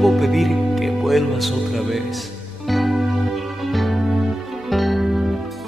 Debo pedir que vuelvas otra vez.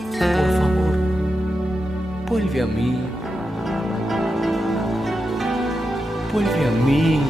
Por favor, vuelve a mí. Vuelve a mí,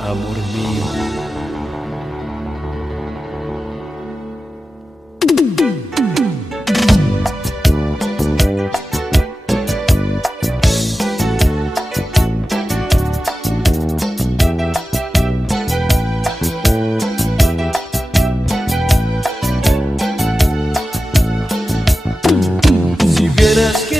amor mío.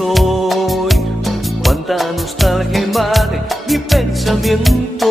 soy, cuánta nostalgia invade mi pensamiento.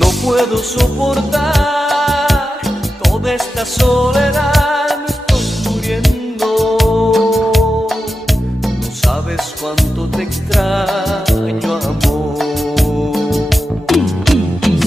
No puedo soportar toda esta soledad, me estoy muriendo. No sabes cuánto te extraño, amor.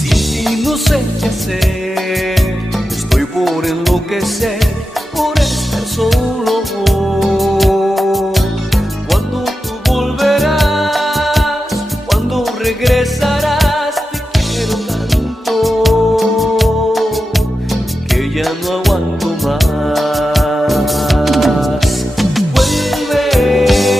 Sin ti no sé qué hacer, estoy por enloquecer, por estar solo. olhando ao